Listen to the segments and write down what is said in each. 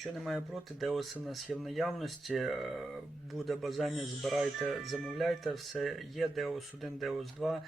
Нічого немає проти, Деоси у нас є в наявності. е, Буде бажання, збирайте, замовляйте, все є. Деос 1, Деос 2.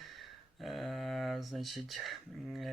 Е, Значить,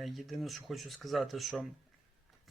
єдине, що хочу сказати, що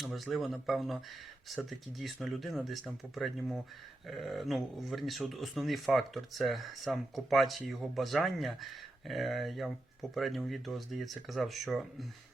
важливо, напевно, все-таки дійсно людина десь там попередньому, е, ну, верніше, основний фактор це сам копач і його бажання. Е, Я в попередньому відео, здається, казав, що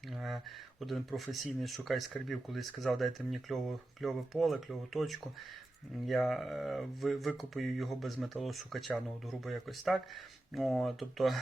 е, один професійний шукач скарбів колись сказав, дайте мені кльову, кльове поле, кльову точку. Я е, ви- викопаю його без металошукача, ну, грубо якось так. О, тобто,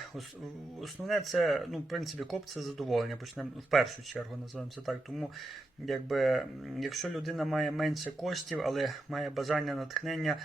основне це, ну, в принципі, коп це задоволення. Почнемо в першу чергу, називаємо це так. Тому, якби, якщо людина має менше коштів, але має бажання натхнення,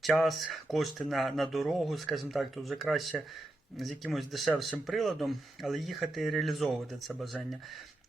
час, кошти на, на дорогу, скажімо так, то вже краще з якимось дешевшим приладом, але їхати і реалізовувати це бажання.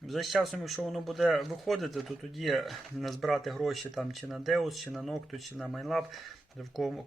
Вже з часом, якщо воно буде виходити, то тоді назбирати гроші там чи на Deus, чи на Noctu, чи на MineLab,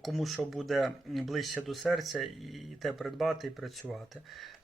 кому, що буде ближче до серця, і те придбати і працювати.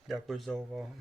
Дякую за увагу.